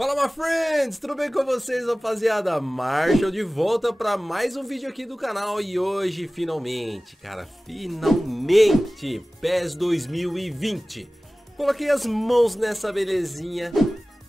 Fala, my friends! Tudo bem com vocês, rapaziada? Marshall de volta para mais um vídeo aqui do canal e hoje, finalmente, cara, finalmente, PES 2020. Coloquei as mãos nessa belezinha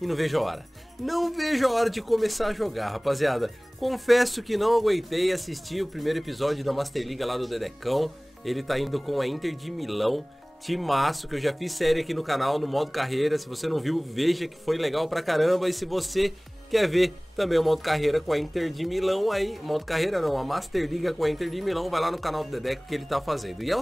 e não vejo a hora. Não vejo a hora de começar a jogar, rapaziada. Confesso que não aguentei assistir o primeiro episódio da Master League lá do Dedecão. Ele tá indo com a Inter de Milão timaço, que eu já fiz série aqui no canal, no modo carreira. Se você não viu, veja que foi legal pra caramba. E se você quer ver também o modo carreira com a Inter de Milão, aí, modo carreira não, a Master Liga com a Inter de Milão, vai lá no canal do Dedeco que ele tá fazendo. E é o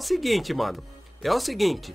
seguinte, mano, é o seguinte,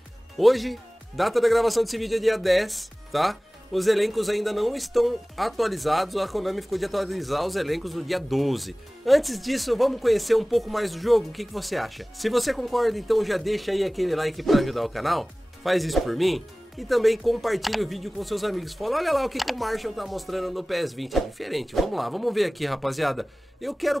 hoje, data da gravação desse vídeo é dia 10, tá? Os elencos ainda não estão atualizados, a Konami ficou de atualizar os elencos no dia 12. Antes disso, vamos conhecer um pouco mais do jogo? O que, que você acha? Se você concorda, então já deixa aí aquele like para ajudar o canal, faz isso por mim. E também compartilhe o vídeo com seus amigos. Fala, olha lá o que, que o Marshall tá mostrando no PS20, é diferente. Vamos lá, vamos ver aqui, rapaziada. Eu quero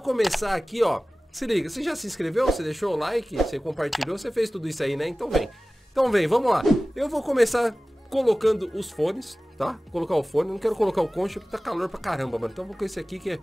começar aqui, ó. Se liga, você já se inscreveu? Você deixou o like? Você compartilhou? Você fez tudo isso aí, né? Então vem. Então vem, vamos lá. Eu vou começar colocando os fones, tá? Colocar o fone, não quero colocar o concha porque tá calor pra caramba, mano. Então vou com esse aqui que é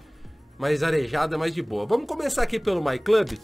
mais arejado, é mais de boa. Vamos começar aqui pelo My Club.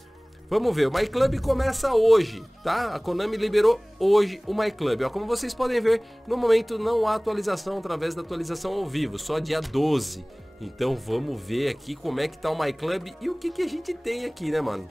Vamos ver, o My Club começa hoje, tá? A Konami liberou hoje o My Club. Ó, como vocês podem ver, no momento não há atualização através da atualização ao vivo, só dia 12. Então vamos ver aqui como é que tá o My Club e o que, que a gente tem aqui, né, mano?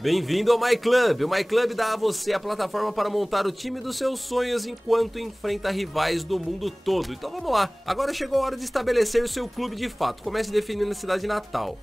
Bem-vindo ao My Club. O My Club dá a você a plataforma para montar o time dos seus sonhos enquanto enfrenta rivais do mundo todo. Então vamos lá. Agora chegou a hora de estabelecer o seu clube de fato. Comece definindo a cidade natal.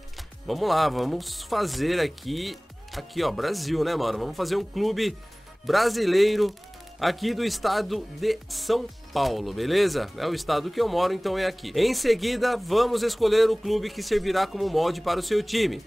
Vamos lá, vamos fazer aqui aqui ó, Brasil, né, mano? Vamos fazer um clube brasileiro aqui do estado de São Paulo, beleza? É o estado que eu moro, então é aqui. Em seguida, vamos escolher o clube que servirá como molde para o seu time.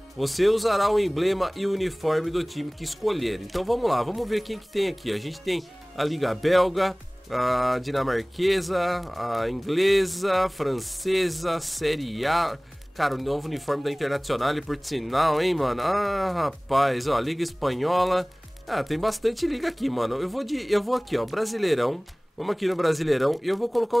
Você usará o emblema e o uniforme do time que escolher. Então vamos lá, vamos ver quem que tem aqui. A gente tem a Liga Belga, a dinamarquesa, a inglesa, francesa, Série A. Cara, o novo uniforme da Internacional, por sinal, hein, mano? Ah, rapaz, ó, Liga Espanhola. Ah, tem bastante liga aqui, mano. Eu vou de, eu vou aqui, ó, Brasileirão. Vamos aqui no Brasileirão e eu vou colocar o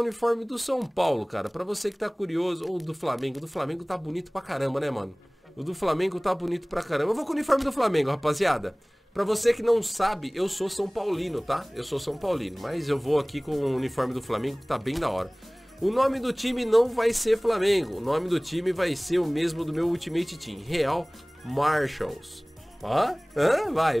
uniforme do São Paulo, cara. Pra você que tá curioso, ou do Flamengo. Do Flamengo tá bonito pra caramba, né, mano? O do Flamengo tá bonito pra caramba. Eu vou com o uniforme do Flamengo, rapaziada. Pra você que não sabe, eu sou São Paulino, tá? Eu sou São Paulino, mas eu vou aqui com o uniforme do Flamengo, que tá bem da hora. O nome do time não vai ser Flamengo. O nome do time vai ser o mesmo do meu Ultimate Team. Real Marshalls. Ó, hã? vai,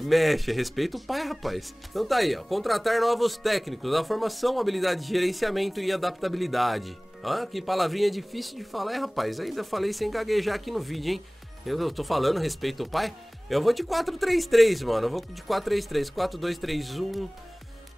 mexe, respeita o pai, rapaz. Então tá aí, ó. Contratar novos técnicos, a formação, habilidade de gerenciamento e adaptabilidade. Ah, que palavrinha difícil de falar, é, rapaz. Ainda falei sem gaguejar aqui no vídeo, hein? Eu tô falando respeito ao pai. Eu vou de 4-3-3, mano. Eu vou de 4-3-3. 4-2-3-1.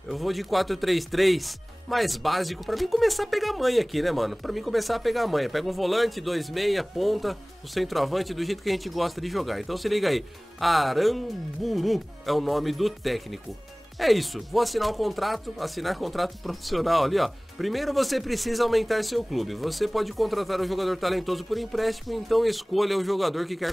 Eu vou de 4-3-3. Mais básico pra mim começar a pegar manha aqui, né, mano? Pra mim começar a pegar manha. Pega um volante, dois meia, ponta, o centroavante, do jeito que a gente gosta de jogar. Então se liga aí. Aramburu é o nome do técnico. É isso, vou assinar o contrato, assinar contrato profissional ali, ó. Primeiro você precisa aumentar seu clube. Você pode contratar um jogador talentoso por empréstimo, então escolha o jogador que quer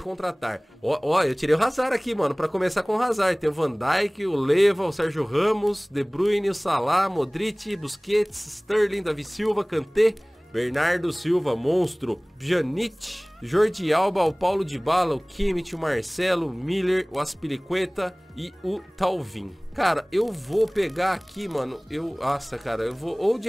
contratar. Ó, ó eu tirei o Hazard aqui, mano, para começar com o Hazard. Tem o Van Dijk, o Leva, o Sérgio Ramos, De Bruyne, o Salah, Modric, Busquets, Sterling, Davi Silva, Kanté, Bernardo Silva, monstro, Pjanic, Jordi Alba, o Paulo de Bala, o Kimmich, o Marcelo, o Miller, o Aspilicueta e o Talvin. Cara, eu vou pegar aqui, mano, eu... Nossa, cara, eu vou ou de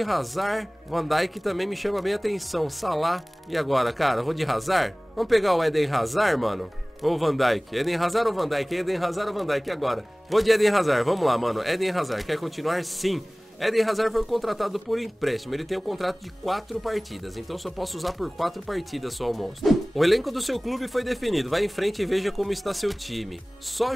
Hazard, Van Dijk também me chama bem atenção, Salah. E agora, cara, vou de Hazard? Vamos pegar o Eden Hazard, mano? Ou Van Dijk? Eden Hazard ou Van Dijk? Eden Hazard ou Van Dijk agora? Vou de Eden Hazard, vamos lá, mano. Eden Hazard, quer continuar? Sim. Eden Hazard foi contratado por empréstimo. Ele tem um contrato de quatro partidas, então só posso usar por quatro partidas só o monstro. O elenco do seu clube foi definido. Vai em frente e veja como está seu time. Só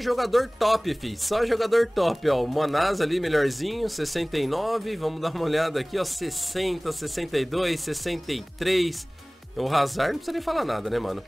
jogador top, fi. Só jogador top, ó. O Manaz ali, melhorzinho, 69. Vamos dar uma olhada aqui, ó. 60, 62, 63. O Hazard não precisa nem falar nada, né, mano?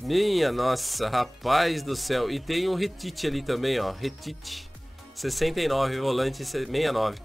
Minha nossa, rapaz do céu. E tem o Retite ali também, ó. Retite. 69, volante 69.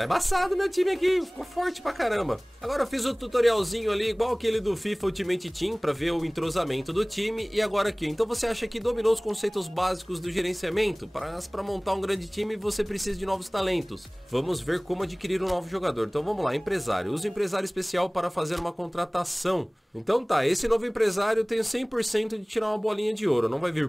Tá embaçado meu time aqui, ficou forte pra caramba. Agora eu fiz o tutorialzinho ali, igual aquele do FIFA Ultimate Team, para ver o entrosamento do time. E agora aqui, então você acha que dominou os conceitos básicos do gerenciamento? Para montar um grande time, você precisa de novos talentos. Vamos ver como adquirir um novo jogador. Então vamos lá, empresário. Use o empresário especial para fazer uma contratação. Então tá, esse novo empresário tem 100% de tirar uma bolinha de ouro. Não vai vir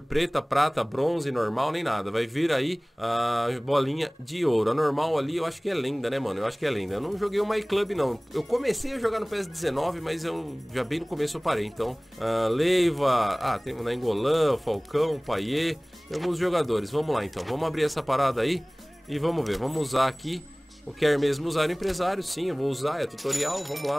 preta, prata, bronze, normal, nem nada. Vai vir aí a bolinha de ouro. A normal ali eu acho que é lenda, né, mano? Eu acho que é lenda. Eu não joguei o My Club, não. Eu comecei a jogar no PS19, mas eu já bem no começo eu parei. Então, a Leiva... Ah, tem o Nengolan, Falcão, Paier. Tem alguns jogadores. Vamos lá, então. Vamos abrir essa parada aí e vamos ver. Vamos usar aqui. O quer mesmo usar o empresário? Sim, eu vou usar. É tutorial. Vamos lá,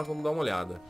vamos dar uma olhada.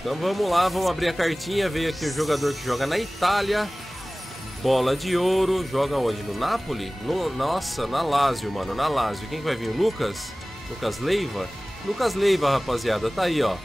Então vamos lá, vamos abrir a cartinha. Veio aqui o jogador que joga na Itália. Bola de ouro. Joga onde? No Napoli? No, nossa, na Lazio, mano. Na Lazio. Quem que vai vir? O Lucas? Lucas Leiva? Lucas Leiva, rapaziada. Tá aí, ó.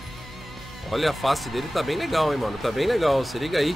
Olha a face dele. Tá bem legal, hein, mano. Tá bem legal. Se liga aí.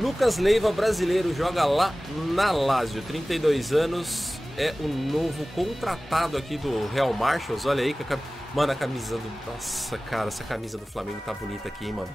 Lucas Leiva, brasileiro. Joga lá na Lazio. 32 anos. É o novo contratado aqui do Real Marshals. Olha aí que a Mano, a camisa do... Nossa, cara, essa camisa do Flamengo tá bonita aqui, hein, mano.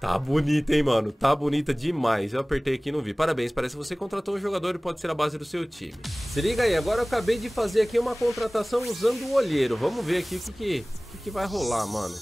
Tá bonita, hein, mano. Tá bonita demais. Eu apertei aqui e não vi. Parabéns, parece que você contratou um jogador e pode ser a base do seu time. Se liga aí, agora eu acabei de fazer aqui uma contratação usando o olheiro. Vamos ver aqui o que, que, que, que vai rolar, mano.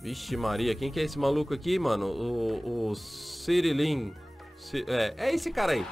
Vixe Maria, quem que é esse maluco aqui, mano? O, o Cirilin. É, é esse cara aí.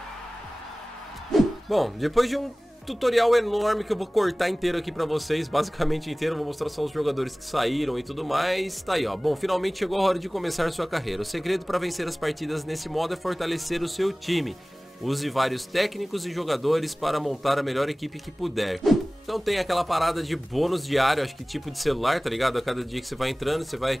Bom, depois de um tutorial enorme que eu vou cortar inteiro aqui pra vocês, basicamente inteiro, vou mostrar só os jogadores que saíram e tudo mais. Tá aí, ó. Bom, finalmente chegou a hora de começar sua carreira. O segredo para vencer as partidas nesse modo é fortalecer o seu time. Use vários técnicos e jogadores para montar a melhor equipe que puder. Então tem aquela parada de bônus diário, acho que tipo de celular, tá ligado? A cada dia que você vai entrando, você vai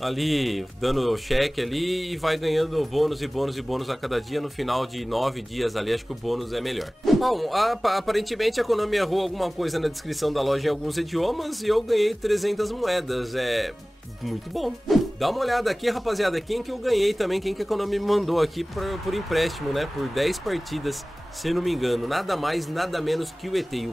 ali dando cheque ali e vai ganhando bônus e bônus e bônus a cada dia. No final de nove dias ali, acho que o bônus é melhor. Bom, aparentemente a Konami errou alguma coisa na descrição da loja em alguns idiomas e eu ganhei 300 moedas. É muito bom. Dá uma olhada aqui, rapaziada, quem que eu ganhei também, quem que a Konami me mandou aqui por, por empréstimo, né? Por 10 partidas, se não me engano. Nada mais, nada menos que o ET. E o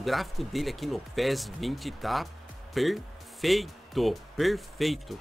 gráfico dele aqui no PES 20 tá perfeito, perfeito.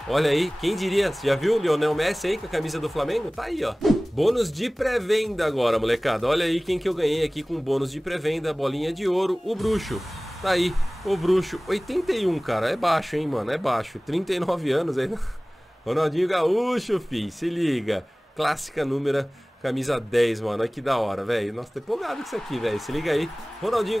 Olha aí, quem diria? Você já viu o Lionel Messi aí com a camisa do Flamengo? Tá aí, ó. Bônus de pré-venda agora, molecada. Olha aí quem que eu ganhei aqui com bônus de pré-venda, bolinha de ouro, o bruxo. Tá aí, o bruxo. 81, cara, é baixo, hein, mano, é baixo. 39 anos aí. Ronaldinho Gaúcho, fi, se liga. Clássica número, camisa 10, mano. Olha que da hora, velho. Nossa, tô empolgado com isso aqui, velho. Se liga aí. Ronaldinho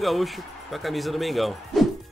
Gaúcho com a camisa do Mengão.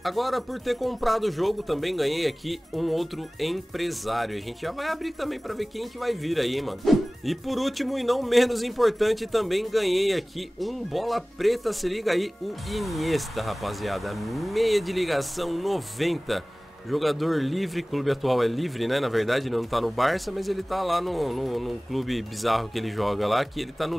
Agora, por ter comprado o jogo, também ganhei aqui um outro empresário. A gente já vai abrir também para ver quem que vai vir aí, mano. E por último, e não menos importante, também ganhei aqui um bola preta. Se liga aí, o Iniesta, rapaziada. Meia de ligação 90. Jogador livre, clube atual é livre, né? Na verdade, não tá no Barça, mas ele tá lá no, no, no clube bizarro que ele joga lá, que ele tá no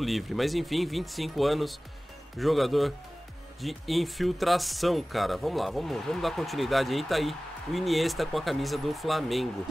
livre. Mas enfim, 25 anos, jogador de infiltração, cara. Vamos lá, vamos, vamos dar continuidade aí. Tá aí o Iniesta com a camisa do Flamengo.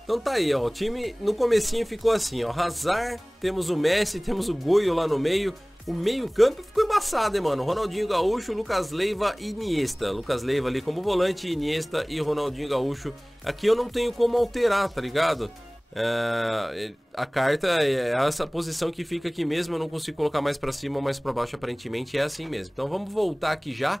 Então tá aí, ó. O time no comecinho ficou assim, ó. Hazard, temos o Messi, temos o Goio lá no meio. O meio campo ficou embaçado, hein, mano. Ronaldinho Gaúcho, Lucas Leiva e Iniesta. Lucas Leiva ali como volante, Iniesta e Ronaldinho Gaúcho. Aqui eu não tenho como alterar, tá ligado? É, a carta é essa posição que fica aqui mesmo, eu não consigo colocar mais para cima ou mais para baixo, aparentemente é assim mesmo. Então vamos voltar aqui já.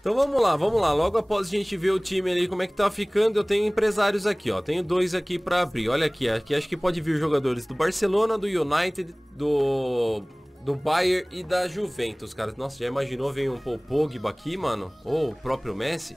Então vamos lá, vamos lá. Logo após a gente ver o time ali como é que tá ficando, eu tenho empresários aqui, ó. Tenho dois aqui para abrir. Olha aqui, aqui acho que pode vir jogadores do Barcelona, do United, do do Bayern e da Juventus, cara. Nossa, já imaginou ver um Paul Pogba aqui, mano? Ou o próprio Messi?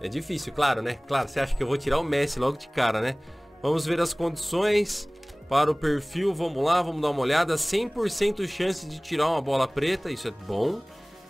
É difícil, claro, né? Claro, você acha que eu vou tirar o Messi logo de cara, né? Vamos ver as condições para o perfil. Vamos lá, vamos dar uma olhada. 100% chance de tirar uma bola preta. Isso é bom.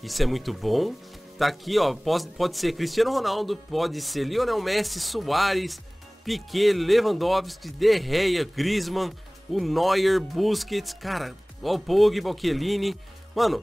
Isso é muito bom. Tá aqui, ó. Pode, pode ser Cristiano Ronaldo, pode ser Lionel Messi, Soares, Piquet, Lewandowski, De Gea, Griezmann, o Neuer, Busquets. Cara, o Pogba, o. Mano,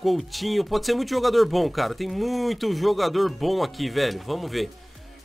Coutinho. Pode ser muito jogador bom, cara. Tem muito jogador bom aqui, velho. Vamos ver.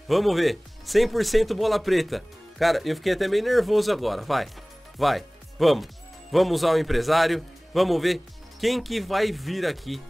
Vamos ver. 100% bola preta. Cara, eu fiquei até meio nervoso agora. Vai, vai, vamos. Vamos usar o empresário. Vamos ver quem que vai vir aqui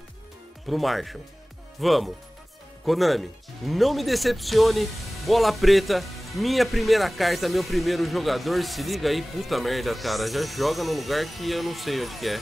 pro Marshall. Vamos. Konami, não me decepcione. Bola preta, minha primeira carta, meu primeiro jogador. Se liga aí, puta merda, cara. Já joga num lugar que eu não sei onde que é.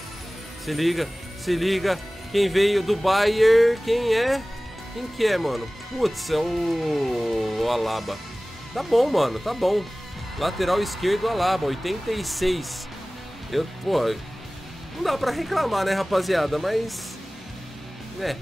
Se liga, se liga. Quem veio do Bayer? Quem é? Quem que é, mano? Putz, é o... o Alaba. Tá bom, mano, tá bom. Lateral esquerdo, Alaba, 86. Eu, pô, não dá pra reclamar, né, rapaziada? Mas... É,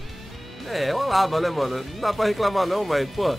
é, é o Alaba, né, mano? Não dá pra reclamar não, mas, pô...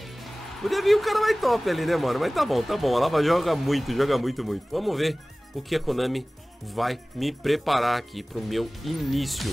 Podia vir um cara mais top ali, né, mano? Mas tá bom, tá bom. A Lava joga muito, joga muito, muito. Vamos ver o que a Konami vai me preparar aqui pro meu início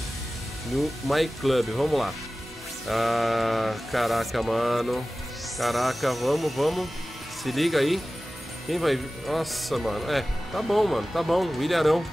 no My Club. Vamos lá. Ah, caraca, mano. Caraca, vamos, vamos. Se liga aí. Quem vai? Nossa, mano. É, tá bom, mano. Tá bom. William Arão.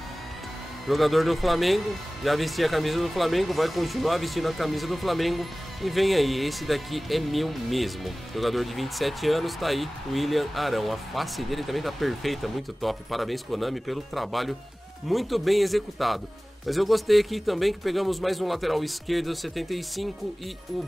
Jogador do Flamengo. Já vestia a camisa do Flamengo. Vai continuar vestindo a camisa do Flamengo. E vem aí. Esse daqui é meu mesmo. Jogador de 27 anos. Tá aí. William Arão. A face dele também tá perfeita. Muito top. Parabéns, Konami, pelo trabalho muito bem executado. Mas eu gostei aqui também que pegamos mais um lateral esquerdo 75 e o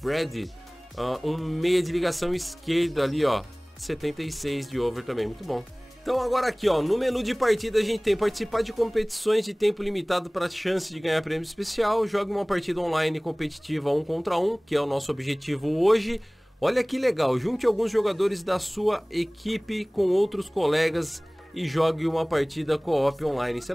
Brad, uh, um meia de ligação esquerda ali, ó, 76 de over também, muito bom. Então agora aqui, ó, no menu de partida a gente tem participar de competições de tempo limitado para chance de ganhar prêmio especial, jogue uma partida online competitiva um contra um, que é o nosso objetivo hoje. Olha que legal, junte alguns jogadores da sua equipe com outros colegas e jogue uma partida co-op online. Isso é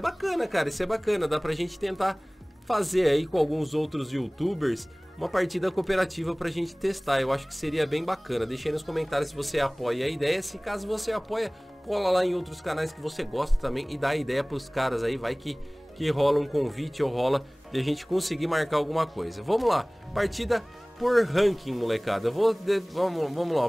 bacana, cara, isso é bacana. Dá pra gente tentar fazer aí com alguns outros youtubers uma partida cooperativa pra gente testar. Eu acho que seria bem bacana. Deixe aí nos comentários se você apoia a ideia. Se caso você apoia, cola lá em outros canais que você gosta também e dá a ideia pros caras aí. Vai que, que rola um convite ou rola de a gente conseguir marcar alguma coisa. Vamos lá, partida por ranking, molecada. Vou de, vamos, vamos lá,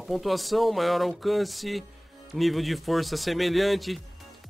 pontuação, maior alcance, nível de força semelhante,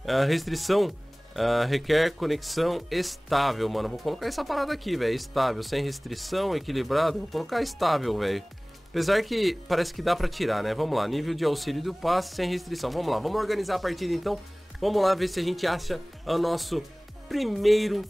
a restrição uh, requer conexão estável, mano. Vou colocar essa parada aqui, velho, estável, sem restrição, equilibrado, vou colocar estável, velho. Apesar que parece que dá pra tirar, né? Vamos lá, nível de auxílio do passe sem restrição. Vamos lá, vamos organizar a partida então. Vamos lá ver se a gente acha o nosso primeiro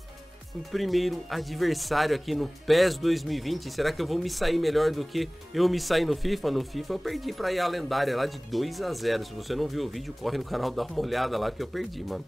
o primeiro adversário aqui no PES 2020. Será que eu vou me sair melhor do que eu me saí no FIFA? No FIFA eu perdi pra ir a lendária lá de 2 a 0 Se você não viu o vídeo, corre no canal, dá uma olhada lá que eu perdi, mano.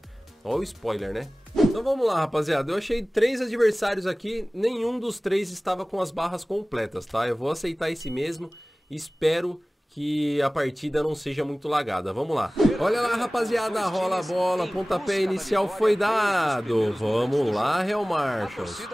Olha o spoiler, né? Então vamos lá, rapaziada. Eu achei três adversários aqui. Nenhum dos três estava com as barras completas, tá? Eu vou aceitar esse mesmo. Espero que a partida não seja muito lagada. Vamos lá. Olha lá, rapaziada. Rola a bola. Pontapé inicial foi dado. Vamos lá, Real Marshals.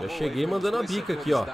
Já cheguei mandando a bica aqui, ó.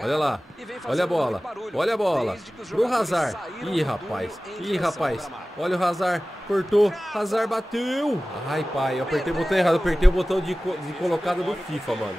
Olha lá. Olha a bola. Olha a bola. Pro Hazard. Ih, rapaz. Ih, rapaz. Olha o Hazard. Cortou. Hazard bateu. Ai, pai. Eu apertei o botão errado. Apertei o botão de, de colocada do FIFA, mano.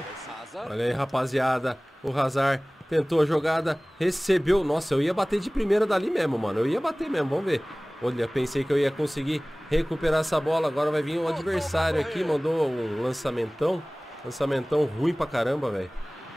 Olha aí, rapaziada. O Hazard Tentou a jogada, recebeu. Nossa, eu ia bater de primeira dali mesmo, mano. Eu ia bater mesmo, vamos ver. Olha, pensei que eu ia conseguir recuperar essa bola. Agora vai vir um adversário aqui, mandou um lançamentão. Lançamentão ruim pra caramba, velho.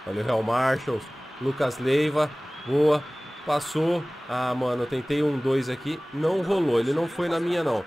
Olha o Real Marshalls, Lucas Leiva, boa. Passou. Ah, mano, tentei um 2 aqui. Não rolou. Ele não foi na minha, não.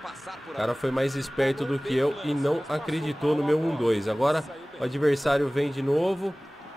O cara foi mais esperto do que eu e não acreditou no meu 1-2. Agora o adversário vem de novo.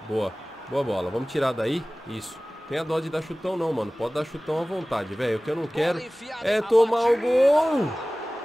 Boa. Boa bola. Vamos tirar daí. Isso. Tem a dó de dar chutão não, mano. Pode dar chutão à vontade, velho. O que eu não quero é tomar o gol.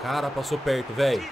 Cara, passou perto, velho.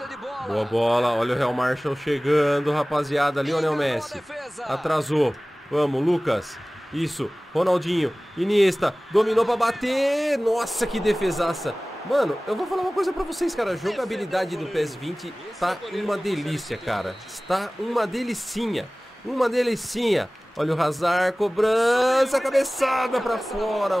Boa bola. Olha o Real Marshall chegando, rapaziada. Lionel Messi. Atrasou. Vamos, Lucas. Isso. Ronaldinho. Iniesta. Dominou pra bater. Nossa, que defesaça. Mano, eu vou falar uma coisa pra vocês, cara. A jogabilidade do PES 20 tá uma delícia, cara. Está uma delicinha. Uma delicinha. Olha o Hazard, cobrança, cabeçada pra fora,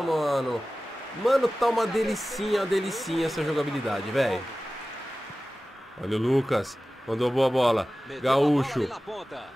mano. Mano, tá uma delicinha, uma delicinha essa jogabilidade, velho. Olha o Lucas. Mandou boa bola. Gaúcho.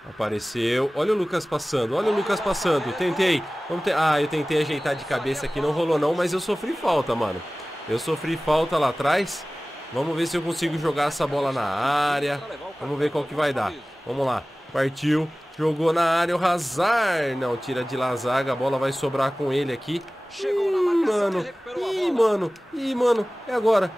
Apareceu. Olha o Lucas passando. Olha o Lucas passando. Tentei. Vamos ter... Ah, eu tentei ajeitar de cabeça aqui. Não rolou não, mas eu sofri falta, mano. Eu sofri falta lá atrás. Vamos ver se eu consigo jogar essa bola na área. Vamos ver qual que vai dar. Vamos lá. Partiu. Jogou na área o Hazard. Não, tira de lá a zaga. A bola vai sobrar com ele aqui. Chegou na mano. Ih, mano. Ih, mano. É agora.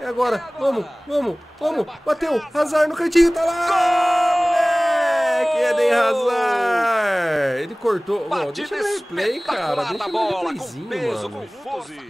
É agora. Vamos, vamos, vamos. Bateu. Hazard no cantinho. Tá lá. Moleque. Eden Hazard! Ele cortou. Oh, deixa o replay, cara. Deixa replayzinho, mano.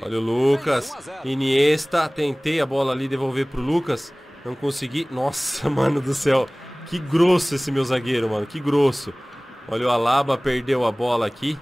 Olha o Lucas. Iniesta. Tentei a bola ali devolver pro Lucas. Não consegui. Nossa, mano do céu. Que grosso esse meu zagueiro, mano. Que grosso. Olha o Alaba, perdeu a bola aqui.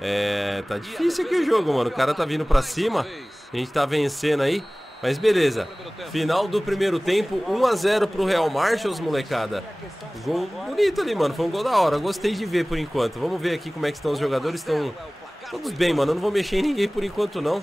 É, tá difícil aqui o jogo, mano. O cara tá vindo pra cima. A gente tá vencendo aí. Mas beleza. Final do primeiro tempo, 1 a 0 pro Real Marshals, molecada. Gol bonito ali, mano. Foi um gol da hora. Gostei de ver por enquanto. Vamos ver aqui como é que estão os jogadores. Estão todos bem, mano. Eu não vou mexer em ninguém por enquanto, não.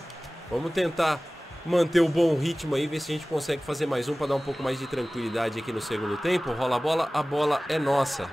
Vamos tentar manter o bom ritmo aí, ver se a gente consegue fazer mais um para dar um pouco mais de tranquilidade aqui no segundo tempo. Rola a bola, a bola é nossa.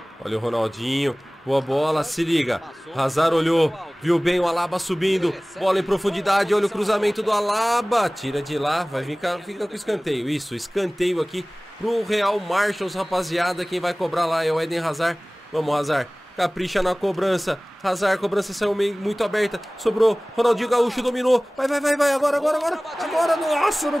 Olha o Ronaldinho, boa bola, se liga. Hazard olhou, viu bem o Alaba subindo, bola em profundidade, olha o cruzamento do Alaba. Tira de lá, vai ficar, fica com escanteio. Isso, escanteio aqui pro Real Marshals, rapaziada. Quem vai cobrar lá é o Eden Hazard. Vamos, Hazard. Capricha na cobrança. Hazard, cobrança saiu meio, muito aberta. Sobrou. Ronaldinho Gaúcho dominou. Vai, vai, vai, vai. Agora, agora, agora. Agora. Nossa, eu não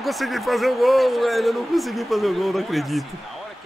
consegui fazer o gol, velho. Eu não consegui fazer o gol, não acredito.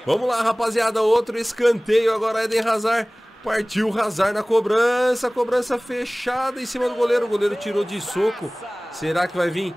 Vamos lá, rapaziada. Outro escanteio. Agora Eden Hazard. Partiu Hazard na cobrança. Cobrança fechada em cima do goleiro. O goleiro tirou de soco. Será que vai vir?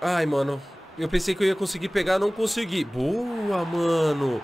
Ai, mano. Eu pensei que eu ia conseguir pegar, não consegui. Boa, mano.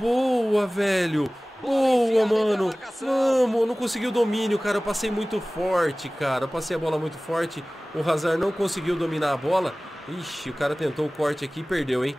Boa, velho. Boa, mano. Vamos, não consegui o domínio, cara. Eu passei muito forte, cara. Eu passei a bola muito forte. O Hazard não conseguiu dominar a bola. Ixi, o cara tentou o corte aqui e perdeu, hein?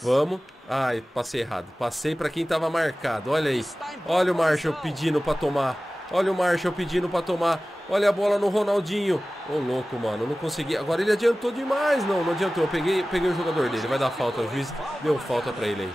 Vamos. Ai, passei errado. Passei pra quem tava marcado. Olha aí. Olha o Marshall pedindo pra tomar. Olha o Marshall pedindo pra tomar. Olha a bola no Ronaldinho. Ô, louco, mano. Não consegui. Agora ele adiantou demais. Não, não adiantou. Eu peguei, peguei o jogador dele. Vai dar falta. O juiz deu falta pra ele aí.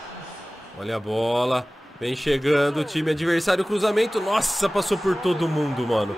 Olha a bola. Vem chegando o time adversário, cruzamento. Nossa, passou por todo mundo, mano.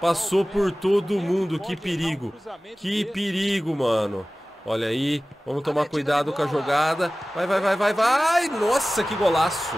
Passou por todo mundo. Que perigo. Que perigo, mano. Olha aí. Vamos tomar cuidado com a jogada. Vai, vai, vai, vai, vai. Nossa, que golaço.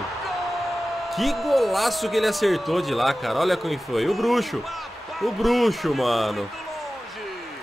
Que golaço que ele acertou de lá, cara. Olha como foi. O bruxo. O bruxo, mano.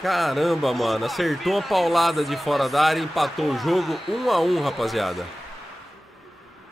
Caramba, mano. Acertou uma paulada de fora da área. Empatou o jogo. Um a um, rapaziada.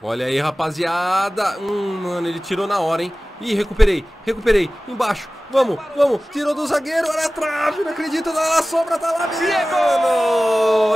Olha aí, rapaziada. Hum, mano, ele tirou na hora, hein? Ih, recuperei, recuperei. Embaixo. Vamos, vamos. Tirou do zagueiro. Olha a trave. Não acredito. Lá, sobra, tá lá, menino.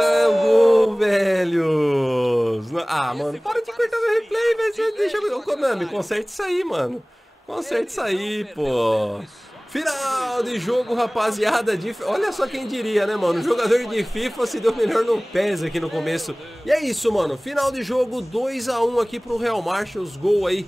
É gol, velho. Ah, mano, para de cortar meu replay, velho. Deixa eu... Konami, conserte isso aí, mano. Conserte isso aí, pô. Final de jogo, rapaziada. De... Olha só quem diria, né, mano? O jogador de FIFA se deu melhor no PES aqui no começo. E é isso, mano. Final de jogo, 2x1 aqui pro Real Marcha. Os gols aí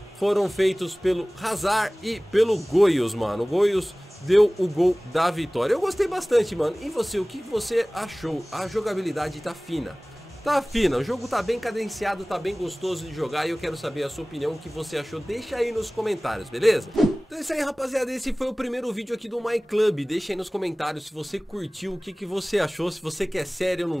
foram feitos pelo Hazard e pelo Goios, mano. O Goios deu o gol da vitória. Eu gostei bastante, mano. E você, o que você achou? A jogabilidade tá fina. Tá fina, o jogo tá bem cadenciado, tá bem gostoso de jogar e eu quero saber a sua opinião, o que você achou, deixa aí nos comentários, beleza? Então é isso aí rapaziada, esse foi o primeiro vídeo aqui do My Club, deixa aí nos comentários se você curtiu, o que, que você achou, se você quer sério ou não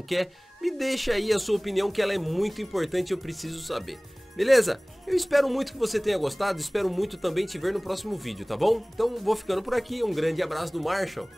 quer, me deixa aí a sua opinião que ela é muito importante e eu preciso saber. Beleza? Eu espero muito que você tenha gostado, espero muito também te ver no próximo vídeo, tá bom? Então vou ficando por aqui, um grande abraço do Marshall.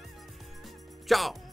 Tchau!